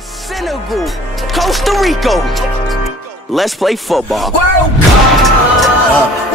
Senegal, Costa Rica. Let's play football. World Cup.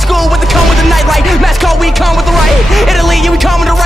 School with the come with the nightlight. call we come with the right. Italy, you we come with the right.